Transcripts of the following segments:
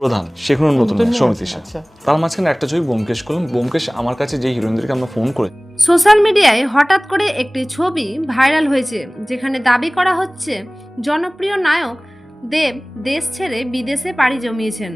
প্রধান সেখানে নতুন সমিতি। আচ্ছা। তার মাঝখানে একটা ছবি বোমকেশ করলাম। বোমকেশ আমার কাছে যে হিরোইনদেরকে আমরা ফোন করে সোশ্যাল মিডিয়ায় হঠাৎ করে একটি ছবি ভাইরাল হয়েছে যেখানে দাবি করা হচ্ছে জনপ্রিয় নায়ক দেব দেশ ছেড়ে বিদেশে পাড়ি জমিয়েছেন।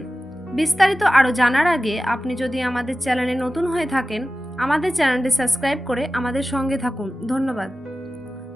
বিস্তারিত আরও জানার আগে আপনি যদি আমাদের চ্যানেলে নতুন হয়ে থাকেন আমাদের চ্যানেলটি সাবস্ক্রাইব করে আমাদের সঙ্গে থাকুন। ধন্যবাদ।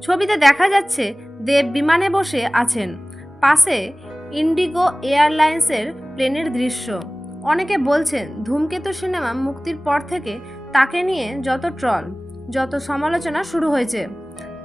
ছবিতে দেখা যাচ্ছে দেব বিমানে বসে আছেন। পাশে ইন্ডিগো এয়ারলাইন্সের প্লেনের দৃশ্য। অনেকে বলছেন, ধূমকেতু সিনেমা মুক্তির পর থেকে তাকে নিয়ে যত ট্রল, যত সমালোচনা শুরু হয়েছে,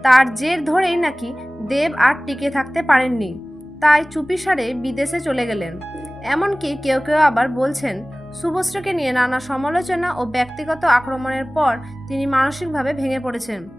তার জের ধরেই নাকি দেব আর টিকে থাকতে পারেননি। তাই চুপিসারে বিদেশে চলে গেলেন। এমনকি কেউ কেউ আবার বলছেন, শুভশ্রীকে নিয়ে নানা সমালোচনা ও ব্যক্তিগত আক্রমণের পর তিনি মানসিকভাবে ভেঙে পড়েছেন।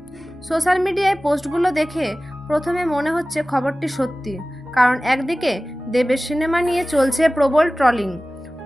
সোশ্যাল মিডিয়ায় পোস্টগুলো দেখে প্রথমে মনে হচ্ছে খবরটি সত্যি। কারণ একদিকে দেবের সিনেমা নিয়ে চলছে প্রবল ট্রলিং,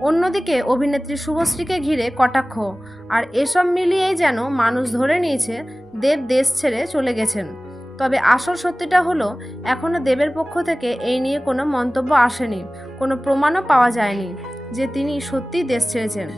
অন্যদিকে অভিনেত্রী শুভশ্রীকে ঘিরে কটাক্ষ, আর এসব মিলিয়েই যেন মানুষ ধরে নিয়েছে দেব দেশ ছেড়ে চলে গেছেন। তবে আসল সত্যিটা হলো এখনও দেবের পক্ষ থেকে এই নিয়ে কোনো মন্তব্য আসেনি, কোনো প্রমাণও পাওয়া যায়নি যে তিনি সত্যিই দেশ ছেড়েছেন,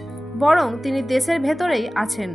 বরং তিনি দেশের ভেতরেই আছেন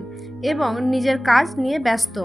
এবং নিজের কাজ নিয়ে ব্যস্ত।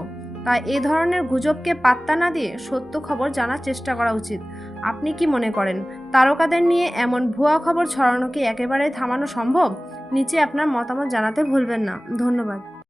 তাই এ ধরনের গুজবকে পাত্তা না দিয়ে সত্য খবর জানার চেষ্টা করা উচিত। আপনি কি মনে করেন, তারকাদের নিয়ে এমন ভুয়া খবর ছড়ানো কি একেবারেই থামানো সম্ভব? নিচে আপনার মতামত জানাতে ভুলবেন না। ধন্যবাদ।